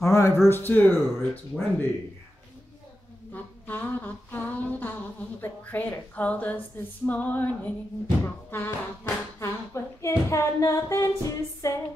All right, verse 2. It's Wendy. The crater called us this morning, but it had nothing to say.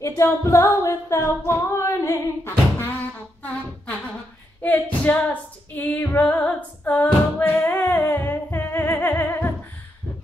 It don't blow without warning. It just erupts away.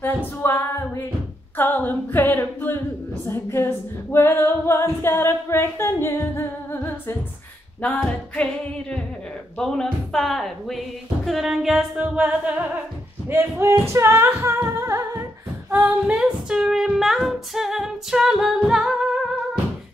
That's why we call them crater blues, cause we're the ones gotta break the news. It's not a crater, bona fide. We couldn't guess the weather if we tried. A mystery mountain, tra la la,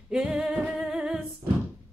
is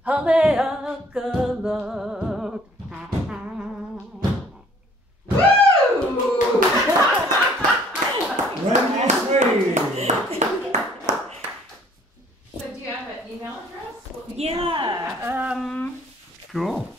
Haleakala. Wendy Sweeney. Email address? We'll be- Yeah, um, Cool.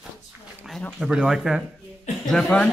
I don't. Everybody like that? Is that fun?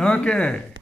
okay.